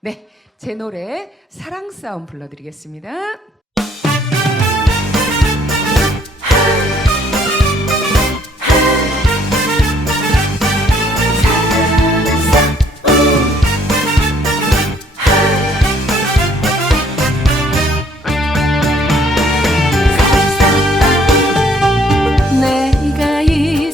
네, 제 노래 사랑 싸움 불러드리겠습니다.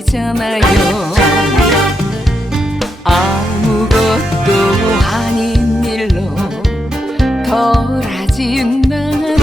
아니잖아요. 아무것도 아닌 일로 덜어진다면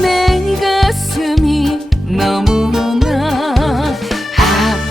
내 가슴이 너무나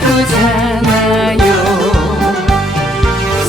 아프잖아요.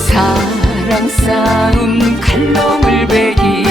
사랑 싸움 칼럼을 베기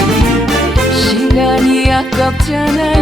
시간이 아깝잖아요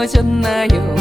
미워졌나요?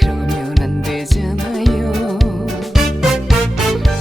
그러면 안 되잖아요.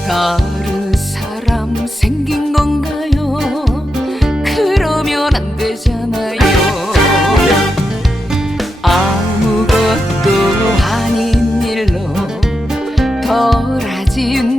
다른 사람 생긴 건가요? 그러면 안 되잖아요. 아무것도 아닌 일로 덜어진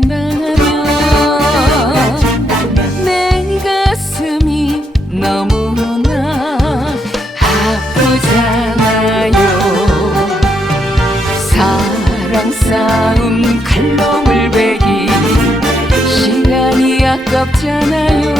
아깝잖아요.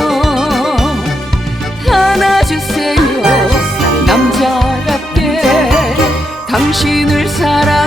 안아주세요 남자답게. 당신을 사랑합니다